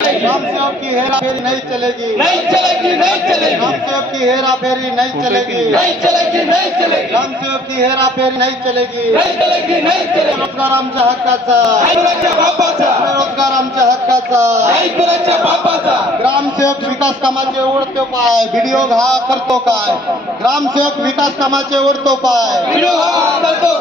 ग्राम सेवक की हेरा फेरी नहीं चलेगी। नहीं चलेगी नहीं चलेगी। ग्राम सेवक की हेरा फेरी नहीं चलेगी। नहीं चलेगी नहीं चलेगी। ग्राम सेवक की हेरा फेरी नहीं चलेगी। नहीं चलेगी नहीं चलेगी। रोजगार आमच्या हक्काचा नाही कुणाच्या बापाचा रोजगार आमच्या हक्काचा नाही कुणाच्या बापाचा ग्रामसेवक विकास कामाचे ओढतो पाय व्हिडिओ हा करतो काय ग्रामसेवक विकास कामाचे ओढतो पाय। व्हिडिओ हा करतो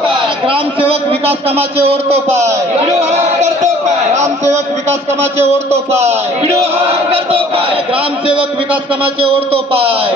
काय ग्रामसेवक विकास कामाचे ओढतो पाय। व्हिडिओ हा करतो काय ग्रामसेवक विकास कामाचे ओढतो पाय. करतो काय ग्रामसेवक विकास कामाचे ओढतो पाय.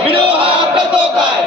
करतो काय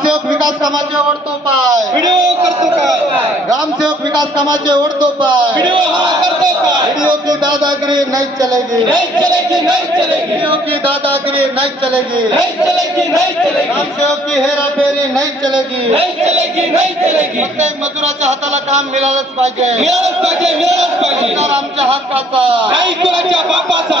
ग्रामसेवक विकास कामाचे ओढतो पाय. व्हिडिओ करतो काय ग्रामसेवक विकास कामाचे ओढतो पाय. व्हिडिओ हा करतो काय वीडियो की दादागिरी नहीं चलेगी. नाही चलेगी नाही चलेगी. वीडियो की दादागिरी नहीं चलेगी. नाही चलेगी नाही चलेगी. ग्रामसेवक की हेराफेरी नहीं चलेगी. नाही चलेगी नाही चलेगी. प्रत्येक मजुराच्या हाताला काम मिळालंच पाहिजे. मिळालंच पाहिजे मिळालंच पाहिजे. रोजगार आमच्या हक्काचा. नाही कुणाच्या बापाचा.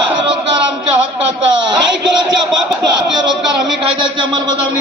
रोजगार आमच्या हक्काचा. नाही कुणाच्या बापाचा. आपले रोजगार हमी कायद्याची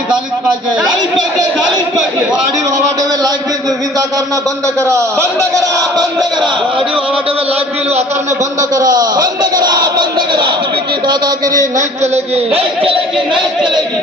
झालीच पाहिजे झालीच पाहिजे झालीच पाहिजे वाढीव हवाडेवे लाईट बिल वीज आकारणं बंद करा। बंद करा बंद करा। वाढीव हवाडेवे लाईट बिल आकारणं बंद करा। बंद करा बंद करा। की दादागिरी नहीं चलेगी। नाही चलेगी नाही चलेगी।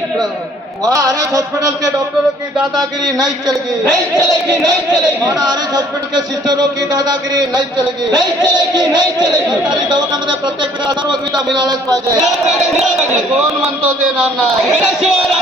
वहाँ आरएच हॉस्पिटल के डॉक्टरों की दादागिरी नहीं चलेगी। नाही चलेगी नाही चलेगी। वहाँ आरएच हॉस्पिटल के सिस्टरों की दादागिरी नहीं चलेगी। नहीं चलेगी नाही चलेगी। सरकारी दवाखान्यामध्ये प्रत्येक सर्व सुविधा मिळाल्याच पाहिजे कोण म्हणतो घेण्याशिवाय राहणार नाही।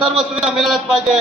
सर्व सुविधा मिळाल्याच पाहिजे.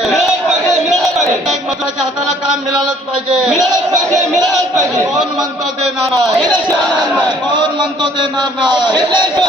मजुराच्या हाताला काम मिळालंच पाहिजे. कोण म्हणतो देणार नाही कोण म्हणतो देणार नाही